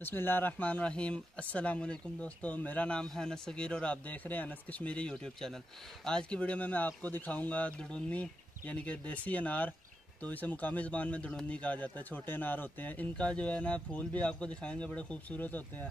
बसमीम अल्लाम दोस्तों मेरा नाम है अनस सगीर और आप देख रहे हैं अनस कश्मीरी यूट्यूब चैनल। आज की वीडियो में मैं आपको दिखाऊँगा दुडुन्नी यानी कि देसी अनार। तो इसे मुकामी ज़बान में दुडुन्नी कहा जाता है छोटे अनार होते हैं। इनका जो है ना फूल भी आपको दिखाएँगे बड़े खूबसूरत होते हैं।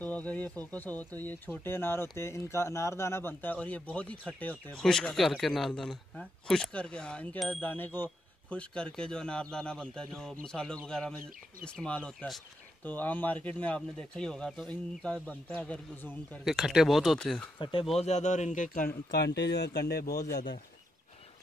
तो अगर ये फोकस हो तो ये छोटे अनार होते हैं। इनका अनारदाना बनता है और ये बहुत ही खट्टे होते हैं खुश्क करके अनारदाना। हाँ? खुश्क करके हाँ इनके दाने को खुश करके जो अनारदाना बनता है जो मसालों वगैरह में इस्तेमाल होता है। तो आम मार्केट में आपने देखा ही होगा तो इनका बनता है अगर जूम कर खट्टे बहुत होते हैं। खट्टे बहुत ज़्यादा और इनके कांटे जो है कंडे बहुत ज़्यादा है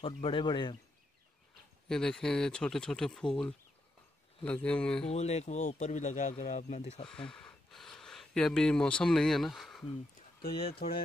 और बड़े बड़े हैं। ये देखें ये छोटे छोटे फूल लगे हुए हैं। फूल एक वो ऊपर भी लगा अगर आप मैं दिखाता हूँ। ये अभी मौसम नहीं है ना? हम्म, तो ये थोड़े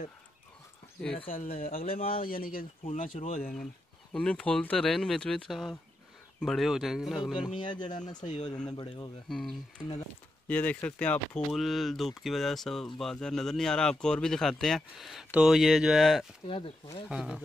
अगले माह यानी कि फूलना शुरू हो जाएँगे उन्हें फूलते रहे बेच बेच बड़े हो जाएँगे ना गर्मी है जड़ा ना सही हो जाते बड़े हो गए। हम्म। ये देख सकते हैं आप फूल धूप की वजह से बाज़ार नज़र नहीं आ रहा आपको और भी दिखाते हैं। तो ये जो है हाँ।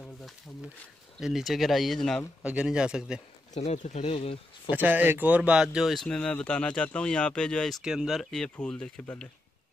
ये नीचे गिराई है जनाब आगे नहीं जा सकते। चलो तो खड़े हो गए। अच्छा एक और बात जो इसमें मैं बताना चाहता हूँ यहाँ पे जो है इसके अंदर ये फूल देखे पहले।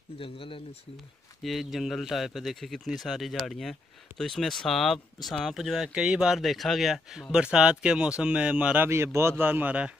जंगल है इसलिए। ये जंगल टाइप है देखे कितनी सारी झाड़ियाँ हैं। तो इसमें सांप सांप जो है कई बार देखा गया है। बरसात के मौसम में मारा भी है बहुत बार मारा है।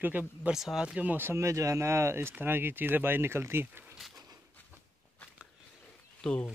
क्योंकि बरसात के मौसम में जो है ना इस तरह की चीज़ें बाहर निकलती हैं। तो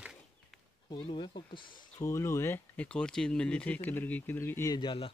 फूल हुए फोकस फूल हुए एक और चीज़ मिली थी किधर की किधर की? ये जाला।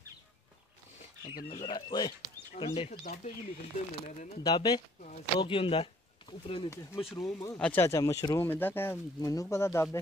अगर नज़र आए ओए कंडे। दाबे वो क्यों मशरूम अच्छा अच्छा मशरूम इधर क्या मैनू पता दाबे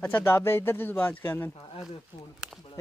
अच्छा दाबे इधर की ज़ुबान कहने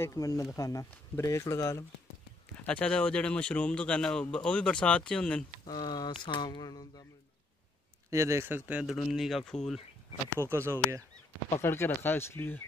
एक मिनट में दिखाना ब्रेक लगा लो अच्छा तो जो मशरूम तो कहना वो भी बरसात च होंगे ये देख सकते हैं दड़ुन्नी का फूल अब फोकस हो गया पकड़ के रखा इसलिए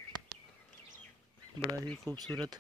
बड़ा ही खूबसूरत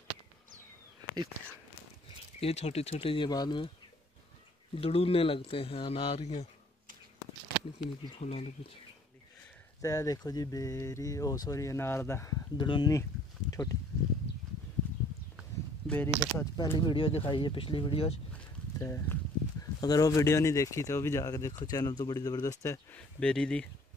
ये छोटे छोटे ये बाद में दुड़ूने लगते हैं अनारियाँ निक्की निक्की फुल्लां दे बिच ते देखो जी बेरी ओ सॉरी अनार दा दड़ुन्नी छोटी बेरी तो सच पहली वीडियो दिखाई है पिछली वीडियो ते अगर वो वीडियो नहीं देखी तो भी जाकर देखो चैनल तो बड़ी ज़बरदस्त है बेरी दी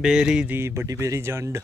बेरी दी बड़ी बेरी जंड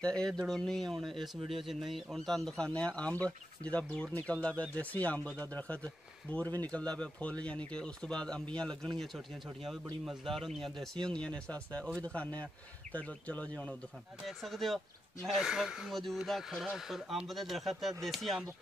ਤੇ ਇਹ ਦੜੂਨੀ ਹੁਣ ਇਸ ਵੀਡੀਓ 'ਚ ਨਹੀਂ, ਹੁਣ ਤੁਹਾਨੂੰ ਦਿਖਾਉਂਦੇ ਆ ਅੰਬ, ਜਿਹਦਾ ਬੂਰ ਨਿਕਲਦਾ ਪਿਆ, ਦੇਸੀ ਅੰਬ ਦਾ ਦਰਖਤ। ਬੂਰ ਵੀ ਨਿਕਲਦਾ ਪਿਆ ਫੁੱਲ, ਯਾਨੀ ਕਿ ਉਸ ਤੋਂ ਬਾਅਦ ਅੰਬੀਆਂ ਲੱਗਣਗੀਆਂ ਛੋਟੀਆਂ ਛੋਟੀਆਂ, ਉਹ ਵੀ ਬੜੀ ਮਜ਼ੇਦਾਰ ਹੁੰਦੀਆਂ, ਦੇਸੀ ਹੁੰਦੀਆਂ ਨੇ ਇਸ ਵਾਸਤੇ, ਉਹ ਵੀ ਦਿਖਾਉਂਦੇ ਆ ਚਲੋ ਚਲੋ ਜੀ, ਹੁਣ ਉਹ ਦਿਖਾਣੇ ਦੇਖ ਸਕਦੇ ਹੋ, ਮੈਂ ਇਸ ਵਕਤ ਮੌਜੂਦ ਆ ਖੜਾ ਉੱਪਰ, ਅੰਬ ਦੇ ਦਰਖਤ ਹੈ, ਦੇਸੀ ਅੰਬ।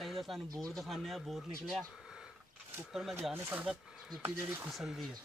ਇਹਦਾ ਤੁਹਾਨੂੰ ਬੂਰ ਦਿਖਾਉਂਦੇ ਆ ਬੂਰ ਨਿਕਲਿਆ। ਉੱਪਰ ਮੈਂ ਜਾ ਨਹੀਂ ਸਕਦਾ, ਜੁੱਤੀ ਜਿਹੜੀ ਫਿਸਲਦੀ ਹੈ।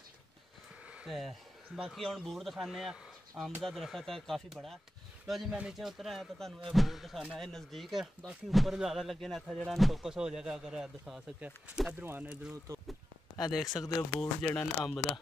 ਤੇ ਬਾਕੀ ਹੁਣ ਬੂਰ ਦਿਖਾਉਂਦੇ ਆ ਅੰਬ ਦਾ ਦਰਖਤ ਹੈ ਕਾਫੀ ਬੜਾ लो जी मैं नीचे उतर आया तो तुम बोर्ड दिखाना है नज़दीक है बाकी ऊपर ज़्यादा लगे ना इतना जरा फोकस हो जाएगा अगर दिखा सके इधरों आने इधरों तो यह देख सकते हो बोर्ड जड़ा अंब का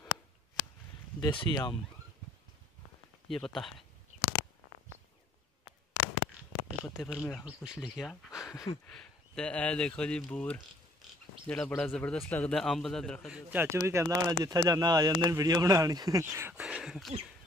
देसी अंब ये पता है ये पत्ते पर मेरा कुछ लिखा तो यह देखो जी बूर जड़ा बड़ा जबरदस्त लगता है अंब का दरख्त चाचू भी कहना होना जिथे जाना आ जाते वीडियो बनानी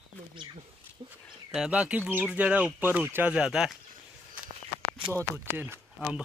तो बाकी बूर जरा ऊपर उच्चा ज़्यादा है बहुत उच्चे अंब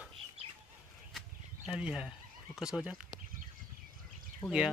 है भी है फोकस हो जा हो गया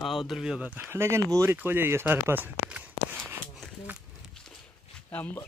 हाँ उधर भी होगा लेकिन बूर एक हो जाइए सारे पास अंब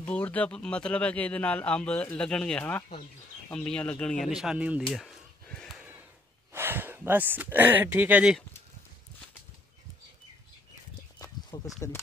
बूर का मतलब है कि ये अंब लगन गए है अंबियाँ लगन गया निशानी होंगी है बस ठीक है जी फोकस करिए।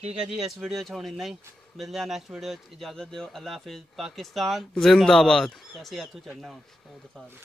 ठीक है जी इस वीडियो छोड़नी नहीं मिल जाए नेक्स्ट वीडियो इजाज़त दो अल्लाह हाफिज। पाकिस्तान। जिंदाबाद। जैसे हथू चढ़ना हूँ तो दिखा दो।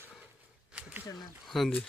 चढ़ना? हाँ जी।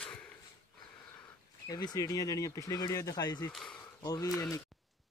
ये भी सीढ़ियाँ जड़ियाँ पिछली वीडियो दिखाई थी वो भी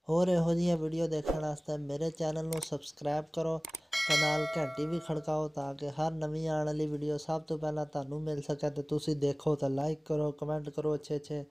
होर यहोजी वीडियो देखने मेरे चैनल में सबसक्राइब करो। ਤੇ ਨਾਲ ਘੰਟੀ ਵੀ ਖੜਕਾਓ ਤਾਂ ਕਿ ਹਰ ਨਵੀਂ ਆਉਣ ਵਾਲੀ ਵੀਡੀਓ ਸਭ ਤੋਂ ਪਹਿਲਾਂ ਤੁਹਾਨੂੰ ਮਿਲ ਸਕੇ ਤੇ ਤੁਸੀਂ ਦੇਖੋ ਤਾਂ ਲਾਈਕ ਕਰੋ ਕਮੈਂਟ ਕਰੋ ਅੱਛੇ ਅੱਛੇ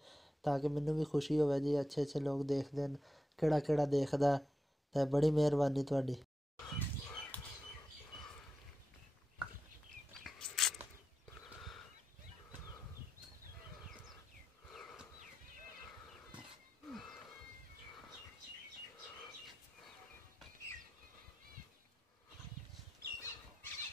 ਤਾਂ ਕਿ ਮੈਨੂੰ ਵੀ ਖੁਸ਼ੀ ਹੋਵੇ ਜੀ ਅੱਛੇ ਅੱਛੇ ਲੋਕ ਦੇਖਦੇ ਨੇ ਕਿਹੜਾ ਕਿਹੜਾ ਦੇਖਦਾ ਤੇ ਬੜੀ ਮਿਹਰਬਾਨੀ ਤੁਹਾਡੀ।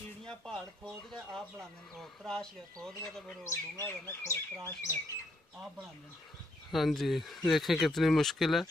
सीढ़ियाँ पहाड़ खोद के आप बना बनाते तराश के खोद के तो फिर डूँगा हो जाता तराश के आप बना बनाते हाँ जी देखें कितनी मुश्किल है।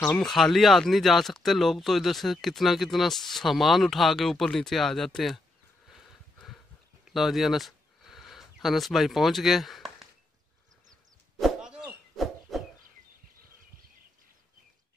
हम खाली हाथ नहीं जा सकते लोग तो इधर से कितना कितना सामान उठा के ऊपर नीचे आ जाते हैं। लो जी अनस अनस भाई पहुँच गए।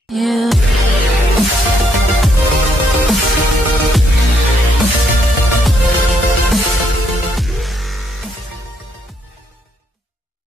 Yeah.